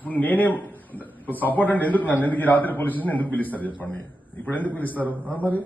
ఇప్పుడు నేనే సపోర్ట్ అంటే ఎందుకు నన్ను ఎందుకు ఈ రాత్రి పోలీస్ స్టేషన్ ఎందుకు పిలుస్తారు చెప్పండి? ఇప్పుడు ఎందుకు పిలుస్తారు? మరి?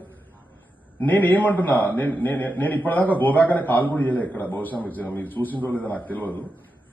నేను ఏమంటున్నా? నేను నేను నేను ఇప్పటిదాకా గోబ్యాక్ అనే కాల్ కూడా చేయలేదు ఇక్కడ బహుశా మీరు మీరు చూసిందో లేదో నాకు తెలియదు.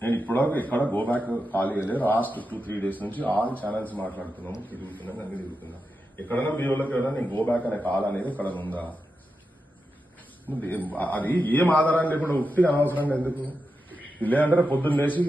నేను ఇప్పటిదాకా ఇక్కడ గోబ్యాక్ కాల్ చేయలేదు లాస్ట్ టూ త్రీ డేస్ నుంచి ఆల్ ఛానల్స్ మాట్లాడుతున్నాము తిరుగుతున్నాం అన్ని తిరుగుతున్నాం ఎక్కడైనా మీ వాళ్ళకి వెళ్ళినా నేను గోబ్యాక్ అనే కాల్ అనేది ఇక్కడ ఉందా? అది ఏం ఆధారం లేకుండా ఉత్తిగా అనవసరంగా ఎందుకు? లేదంటే పొద్దున్న లేచి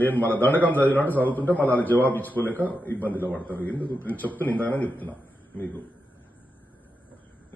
నేను మన దండకం చదివినట్టు చదువుతుంటే మళ్ళీ అది జవాబు ఇచ్చుకోలేక ఇబ్బందిలో పడతారు. ఎందుకు? నేను చెప్తున్నా ఇందాకనే చెప్తున్నా మీకు.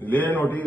లేనోటి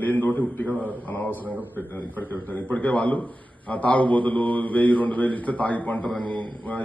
లేనితోటి ఉట్టిగా అనవసరంగా పెట్టారు ఇప్పటికే పెట్టారు. ఇప్పటికే వాళ్ళు తాగుబోతులు వెయ్యి రెండు వేలు ఇస్తే తాగి పంటరని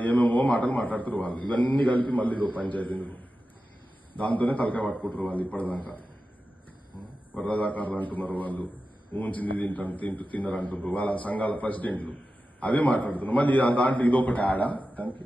ఏమేమో మాటలు మాట్లాడుతారు వాళ్ళు. ఇవన్నీ కలిపి మళ్ళీ ఇదో పంచాయతీ దాంతోనే తలకాయ పట్టుకుంటారు వాళ్ళు ఇప్పటిదాకా. వరదాకారులు అంటున్నారు వాళ్ళు. ఊంచింది తింటాను తింటూ తిన్నారు అంటున్నారు. వాళ్ళ సంఘాల ప్రెసిడెంట్లు. అవే మాట్లాడుతున్నారు మళ్ళీ దాంట్లో దాంట్లో ఇదొకటి యాడా దానికి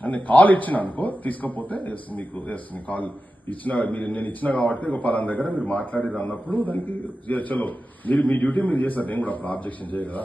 అని కాల్ ఇచ్చిన అనుకో తీసుకపోతే ఎస్ మీకు ఎస్ మీ కాల్ ఇచ్చిన మీరు నేను ఇచ్చిన కాబట్టి ఒక పలానా దగ్గర మీరు మాట్లాడేది అన్నప్పుడు దానికి చలో మీరు మీ డ్యూటీ మీరు చేస్తారు నేను కూడా అప్పుడు ఆబ్జెక్షన్ చేయ కదా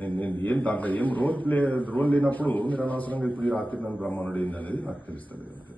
నేను నేను ఏం దాంట్లో ఏం రోల్ ప్లే రోల్ లేనప్పుడు మీరు అనవసరంగా ఇప్పుడు రాత్రి నన్ను బ్రహ్మణుడు ఏంది అనేది నాకు తెలుస్తుంది అంతే.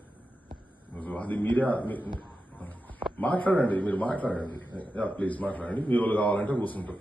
అది మీరే మీ- మాట్లాడండి మీరు మాట్లాడండి. యా ప్లీజ్ మాట్లాడండి. మీ వాళ్ళు కావాలంటే కూర్చుంటారు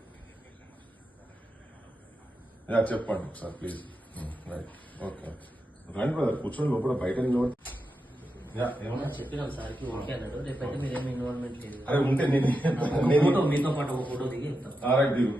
చెప్పండి ఒకసారి ప్లీజ్ రైట్ ఓకే రండి బ్రదర్ కూర్చొని లోపల బయట నిలబడి యా ఏమన్నా? చెప్పినాం సార్కి ఓకే అన్నాడు. రేపైతే మీరేం ఇన్వాల్వ్మెంట్ లేదు. అరే ఉంటే నేను ఒక నేను ఫోటో మీతో పాటు ఒక ఫోటో దిగి ఇస్తాం రైట్ దిగు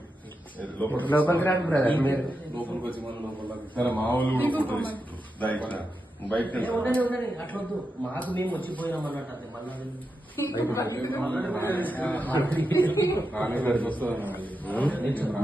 లోపల లోపలికి రాండి బ్రదర్ మీరు లోపలికి వచ్చి మనం లోపల సరే మా వాళ్ళు కూడా ఫోటో తీసుకుంటారు. దా ఇక్కడ. బయటకి ఏ, వెళ్తా. ఉండండి ఉండండి. అట్లా వద్దు. మాకు మేము వచ్చిపోయినాం అన్నట్టు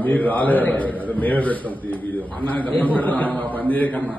మీరు రాలేదు మేమే పెడతాం వీడియో. అన్న పని చేయకన్నా.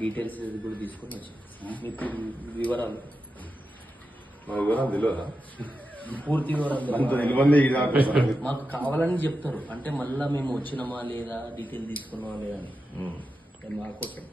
డీటెయిల్స్ కూడా తీసుకొని మీకు వివరాలు. మా వివరాలు తెలియదా? పూర్తి వివరాలు అంత తెలియదు. నిలవల్లే ఇది దాకా సార్. మాకు కావాలని చెప్తారు. అంటే మళ్ళా మేము వచ్చినామా లేదా డీటెయిల్ తీసుకున్నామా లేదా అని. ఉమ్. అది మా కోసం.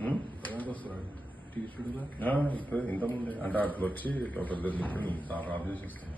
ఉమ్? వస్తున్నాడు టీవీ స్టూడియోలో ఆ, ఇప్పుడు ఇంతకుముందే. అంటే అట్లా వచ్చి ఒక ఇద్దరు లిక్విడ్ చాలా ఆఫ్ చేసి వస్తాను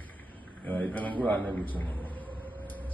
ఇక అయిపోయినాక కూడా ఆడనే కూర్చున్నాను.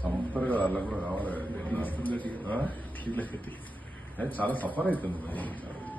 సంపర్ కదా అలా కూడా కావాలి అది చాలా సఫర్ అవుతుంది మరి.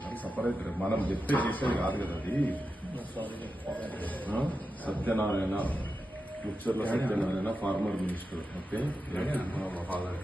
చాలా సఫర్ అవుతుంది. మనం చెప్తే చేసేది కాదు కదా అది? Satyanarayana Mucharla Satyanarayana former minister okay? Father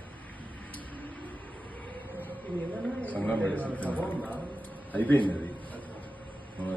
అయిపోయింది అది.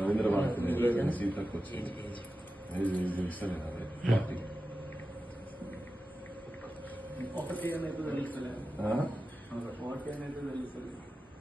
రవీంద్ర భారతి సీతకు వచ్చింది. తెలుస్తలేదు అదే పార్టీ ఒకటి అనేది తెలుస్తలేదు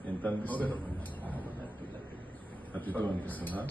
ఎంత అనిపిస్తుంది అనిపిస్తుందా.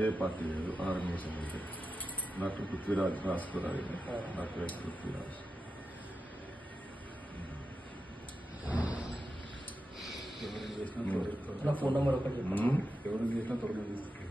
ఏ పార్టీ లేదు ఆర్గనైజేషన్ అయితే డాక్టర్ పృథ్వీరాజ్ రాసుకోరాలి డాక్టర్ పృథ్వీరాజ్ నా ఫోన్ నెంబర్ ఒకటి. ఎవరికి చేసినా తొలగిస్తారు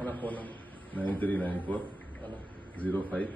నా phone number nine three nine four అలా zero five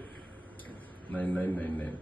nine nine nine nine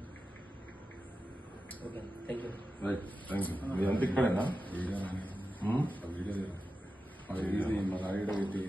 okay thank you right thank you మీ అంత ఇక్కడేనా వీడియో రాని ఉమ్? ఆ వీడియో ఈజీ మరి ఆ వీడియో పెట్టి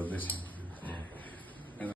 ఉద్దేశం ఆయన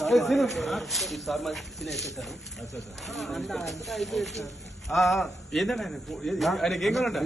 ఫో- ఏది? ఆయనకి ఏం కావాలంట?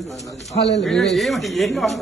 ఏం- ఏం కావాలి?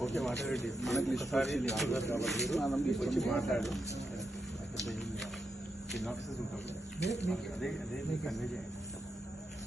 ఓకే మాట్లాడండి. మనకి ఒకసారి తీసుకొచ్చి మాట్లాడు.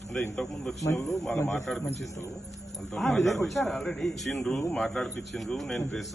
అంటే ఇంతకు ముందు వచ్చిన వాళ్ళు మళ్ళీ మాట్లాడిపించిండ్రు ఇచ్చిండ్రు మాట్లాడిపించిండ్రు నేను ప్రెస్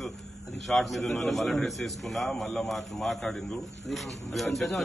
షార్ట్ మీద ఉన్న మళ్ళీ డ్రెస్ వేసుకున్నా మళ్ళీ మాట్లా మాట్లాడిండ్రు.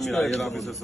మీరు ఐఆర్ ఆఫీసర్స్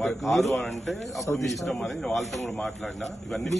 వాళ్ళు కాదు అని అంటే అప్పుడు మీ ఇష్టం అని నేను వాళ్ళతో కూడా మాట్లాడినా. ఇవన్నీ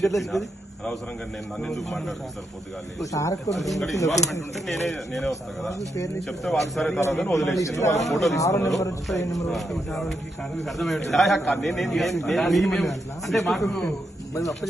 అనవసరంగా నేను నన్ను ఎందుకు మాట్లాడుతాను పొద్దుగా ఇక్కడ ఇన్వాల్వ్మెంట్ ఉంటే నేనే నేనే వస్తా కదా. చెప్తే వాళ్ళు సరే తర్వాత వదిలేసి వాళ్ళ ఫోటో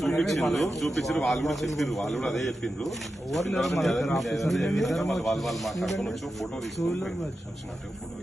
చూపించిండ్రు చూపించారు వాళ్ళు. కూడా చెప్పారు వాళ్ళు కూడా అదే చెప్పిండ్రు. వాళ్ళు వాళ్ళు మాట్లాడుకొని వచ్చి ఫోటో వచ్చినట్టు ఫోటో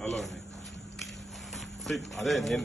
హలో అండి. అదే నేను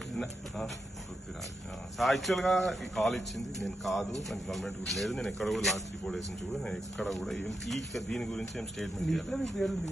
యాక్చువల్గా ఈ కాల్ ఇచ్చింది. నేను కాదు నాకు గవర్నమెంట్ కూడా లేదు. నేను ఎక్కడ కూడా లాస్ట్ త్రీ ఫోర్ డేస్ నుంచి కూడా నేను ఎక్కడ కూడా ఏం ఈ దీని గురించి ఏం స్టేట్మెంట్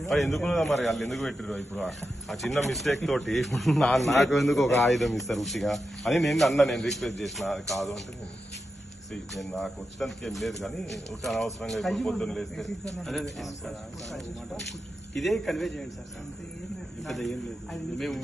మరి ఎందుకు మరి వాళ్ళు ఎందుకు పెట్టారు ఇప్పుడు? ఆ- చిన్న మిస్టేక్ తోటి నా నాకు ఎందుకు ఒక ఆయుధం ఇస్తారు ఉట్టిగా? అని నేను అన్న నేను రిక్వెస్ట్ చేసిన అది కాదు అంటే నేను నేను నాకు వచ్చేందుకు ఏం లేదు కానీ ఉట్టి అనవసరంగా ఇప్పుడు పొద్దున్న లేస్తే ఇదే కన్వే చేయండి సార్. ఏం లేదు. మేము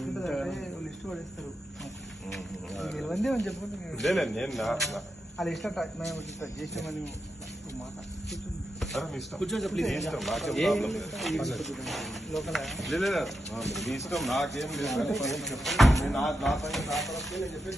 ఇవన్నీ అని చెప్పుకుంటే లేదు నేను నా- నా- అది ఇట్లా మేము ఇట్లా చేసామని మాట సరే, మీ ఇష్టం. కూర్చోండి మీ ఇష్టం, నాకేం ప్రాబ్లం లేదు. లోకల్ లేదు, లేదు. ఆ, మీ ఇష్టం నాకేం లేదు కానీ నేను చెప్పేది నేను నా నా పైన నా తరఫున నేను చెప్పేది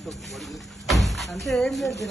చెప్తాను. అంటే ఏం లేదు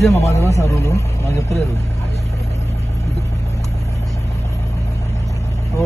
జస్ట్ నిజమా మాట్లాడా సార్ వాళ్ళు నాకు చెప్తలేరు.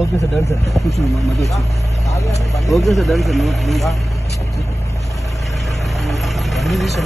Okay sir done sir. Okay sir done sir అన్ని తీసి